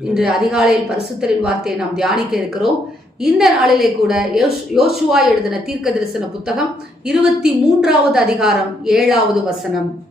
இன்று அதிகாலையில் பரிசுத்தரின் வார்த்தையை நாம் தியானிக்க இருக்கிறோம். இந்த நாளிலே கூட யோஷ்- யோசுவா எழுதின தீர்க்க தரிசன புத்தகம் இருபத்தி மூன்றாவது அதிகாரம் ஏழாவது வசனம்.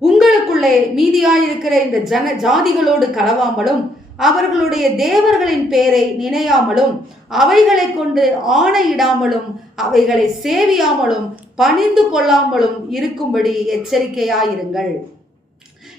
உங்களுக்குள்ளே மீதியாயிருக்கிற இந்த ஜன ஜாதிகளோடு கலவாமலும் அவர்களுடைய தேவர்களின் பெயரை நினையாமலும் அவைகளை கொண்டு ஆணையிடாமலும் அவைகளை சேவியாமலும் பணிந்து கொள்ளாமலும் இருக்கும்படி எச்சரிக்கையாயிருங்கள்.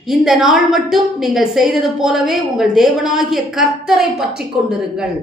இந்த நாள் மட்டும் நீங்கள் செய்தது போலவே உங்கள் தேவனாகிய கர்த்தரை பற்றி கொண்டிருங்கள்.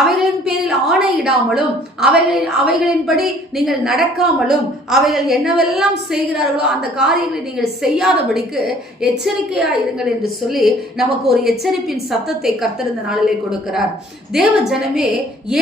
அவைகளின் பேரில் ஆணையிடாமலும் அவைகளின் அவைகளின்படி நீங்கள் நடக்காமலும் அவைகள் என்னவெல்லாம் செய்கிறார்களோ அந்த காரியங்களை நீங்கள் செய்யாதபடிக்கு எச்சரிக்கையா இருங்கள் என்று சொல்லி நமக்கு ஒரு எச்சரிப்பின் சத்தத்தை கத்திருந்த நாளிலே கொடுக்கிறார். தேவ ஜனமே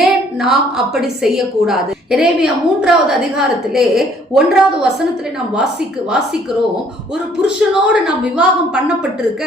ஏன் நாம் அப்படி செய்யக்கூடாது? எரேமியா மூன்றாவது அதிகாரத்திலே ஒன்றாவது வசனத்திலே நாம் வாசிக்க வாசிக்கிறோம். ஒரு புருஷனோடு நாம் விவாகம் பண்ணப்பட்டிருக்க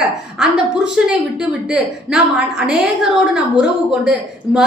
அந்த புருஷனை விட்டுவிட்டு நாம் அநேகரோடு நாம் உறவு கொண்டு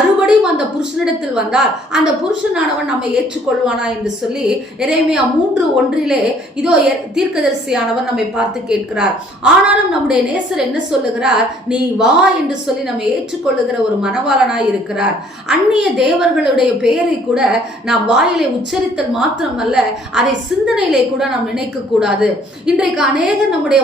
மறுபடியும் அந்த புருஷனிடத்தில் வந்தால் அந்த புருஷனானவன் நம்மை ஏற்றுக்கொள்வானா என்று சொல்லி இறைமையா மூன்று ஒன்றிலே இதோ எ- தீர்க்கதரிசியானவர் நம்மை பார்த்து கேட்கிறார். ஆனாலும் நம்முடைய நேசர் என்ன சொல்லுகிறார்? நீ வா என்று சொல்லி நம்ம ஏற்றுக்கொள்ளுகிற ஒரு மனவாளனாய் இருக்கிறார். அந்நிய தேவர்களுடைய பெயரை கூட நாம் வாயிலே உச்சரித்தல் மாத்திரமல்ல அதை சிந்தனையிலே கூட நாம் நினைக்க கூடாது இன்றைக்கு அநேக நம்முடைய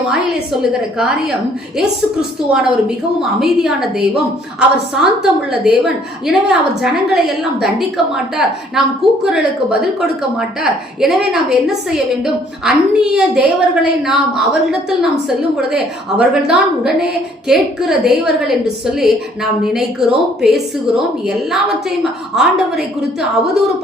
வாயிலே சொல்லுகிற காரியம் இயேசு கிறிஸ்துவானவர் மிகவும் அமைதியான தெய்வம் அவர் சாந்தம் உள்ள தேவன் எனவே அவர் ஜனங்களை எல்லாம் தண்டிக்க மாட்டார். நாம் கூக்குரலுக்கு பதில் கொடுக்க மாட்டார். எனவே நாம் என்ன செய்ய வேண்டும்? அந்நிய தேவர்களை நாம் அவர்களிடத்தில் நாம் செல்லும் பொழுதே அவர்கள்தான் உடனே கேட்கிற தேவர்கள் என்று சொல்லி நாம் நினைக்கிறோம் பேசுகிறோம். எல்லாவற்றையும் ஆண்டவரை குறித்து அவதூறு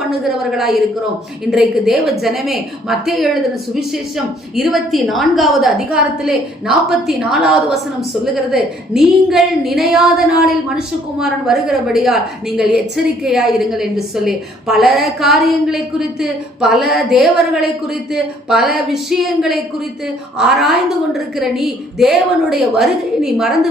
பண்ணுகிறவர்களாய் இருக்கிறோம். இன்றைக்கு தேவ ஜனமே மத்திய எழுதின சுவிசேஷம் இருபத்தி நான்காவது அதிகாரத்திலே நாற்பத்தி நாலாவது வசனம் சொல்லுகிறது நீங்கள் நினையாத நாள் மனுஷகுமாரன் வருகிறபடியால் நீங்கள் எச்சரிக்கையாயிருங்கள் என்று சொல்லி பல காரியங்களை குறித்து பல தேவர்களை குறித்து பல விஷயங்களை குறித்து ஆராய்ந்து கொண்டிருக்கிற நீ தேவனுடைய வருகை நீ மறந்து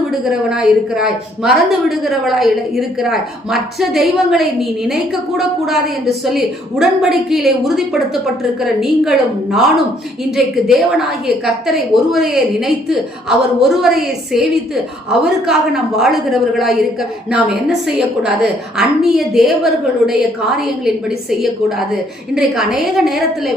விடுகிறவனாய் இருக்கிறாய் மறந்து விடுகிறவளாய் இருக்கிறாய். மற்ற தெய்வங்களை நீ நினைக்க கூட கூடாது என்று சொல்லி உடன்படிக்கையிலே உறுதிப்படுத்தப்பட்டிருக்கிற நீங்களும் நானும் இன்றைக்கு தேவனாகிய கர்த்தரை ஒருவரையே நினைத்து அவர் ஒருவரையே சேவித்து அவருக்காக நாம் வாழுகிறவர்களாய் இருக்க நாம் என்ன செய்யக்கூடாது? அந்நிய தேவர்களுடைய காரியங்களின்படி செய்யக்கூடாது. இன்றைக்கு அநேக நேரத்தில்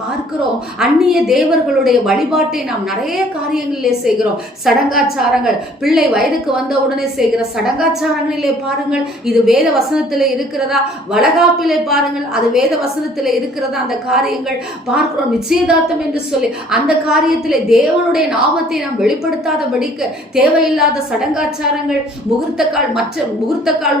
பார்க்கிறோம் அந்நிய தேவர்களுடைய வழிபாட்டை நாம் நிறைய காரியங்களிலே செய்கிறோம். சடங்காச்சாரங்கள் பிள்ளை வயதுக்கு வந்த உடனே செய்கிற சடங்காச்சாரங்களிலே பாருங்கள் இது வேத வசனத்தில் இருக்கிறதா? வளகாப்பிலே பாருங்கள் அது வேத வசனத்தில் இருக்கிறதா? அந்த காரியங்கள் பார்க்கிறோம் நிச்சயதார்த்தம் என்று சொல்லி அந்த காரியத்திலே தேவனுடைய நாமத்தை நாம் வெளிப்படுத்தாதபடிக்கு தேவையில்லாத சடங்காச்சாரங்கள் முகூர்த்த கால் மற்ற முகூர்த்த கால்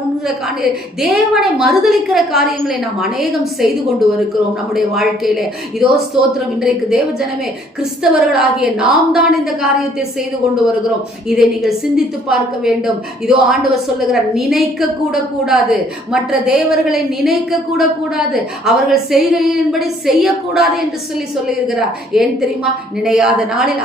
ஊன்கிற காணி தேவனை மறுதலிக்கிற காரியங்களை நாம் அநேகம் செய்து கொண்டு வருகிறோம் நம்முடைய வாழ்க்கையில. இதோ ஸ்தோத்திரம். இன்றைக்கு தேவ ஜனமே கிறிஸ்தவர்களாகிய நாம் தான் இந்த காரியத்தை செய்து கொண்டு வருகிறோம். இதை நீங்கள் சிந்தித்து பார்க்க வேண்டும். இதோ ஆண்டவர் சொல்லுகிறார் நினைக்க கூட கூடாது. மற்ற தேவர்களை நினைக்க கூட கூடாது. அவர்கள் செய்கையின்படி செய்யக்கூடாது என்று சொல்லி சொல்லியிருக்கிறார். ஏன் தெரியுமா? நினையாத நாளில்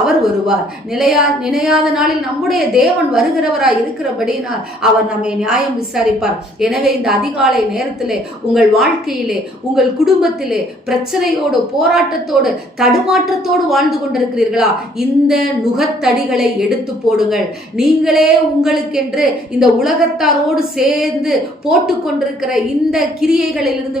அவர் வருவார். நிலையா நினையாத நாளில் நம்முடைய தேவன் வருகிறவராய் இருக்கிறபடினால் அவர் நம்மை நியாயம் விசாரிப்பார். எனவே இந்த அதிகாலை நேரத்திலே உங்கள் வாழ்க்கையிலே உங்கள் குடும்பத்திலே பிரச்சனையோடு போராட்டத்தோடு தடுமாற்றத்தோடு வாழ்ந்து கொண்டிருக்கிறீர்களா? இந்த நுகத்தடிகளை எடுத்து போடுங்கள். நீங்களே உங்களுக்கென்று இந்த உலகத்தாரோடு சேர்ந்து போட்டு கொண்டிருக்கிற இந்த கிரியைகளிலிருந்து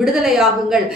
விடுதலையாகுங்கள்.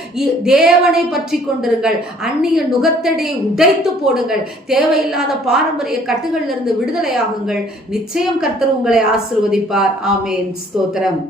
தேவனை பற்றி கொண்டிருங்கள். அந்நிய நுகத்தடியை உடைத்து போடுங்கள். தேவையில்லாத பாரம்பரிய கட்டுகளிலிருந்து விடுதலையாகுங்கள். நிச்சயம் கர்த்தர் உங்களை ஆசிர்வதிப்பார். ஆமேன் ஸ்தோத்திரம்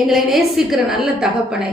எங்களை நேசிக்கிற நல்ல தகப்பனை.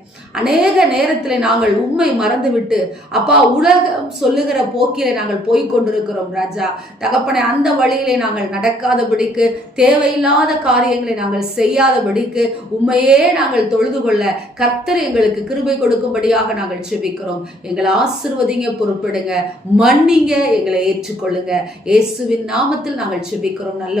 அநேக நேரத்தில் நாங்கள் உண்மை மறந்துவிட்டு அப்பா உலகம் சொல்லுகிற போக்கிலே நாங்கள் போய் கொண்டிருக்கிறோம் ராஜா. தகப்பனை அந்த வழியிலே நாங்கள் நடக்காதபடிக்கு தேவையில்லாத காரியங்களை நாங்கள் செய்யாதபடிக்கு உண்மையே நாங்கள் தொழுது கொள்ள கர்த்தர் எங்களுக்கு கிருபை கொடுக்கும்படியாக நாங்கள் செபிக்கிறோம் எங்களை ஆசிர்வதிங்க பொறுப்பிடுங்க. மன்னிங்க எங்களை ஏற்றுக்கொள்ளுங்க. இயேசுவின் நாமத்தில் நாங்கள் செபிக்கிறோம் நல்ல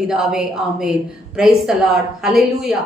பிதாவே ஆமேன். பிரைஸ் தலாட் லூயா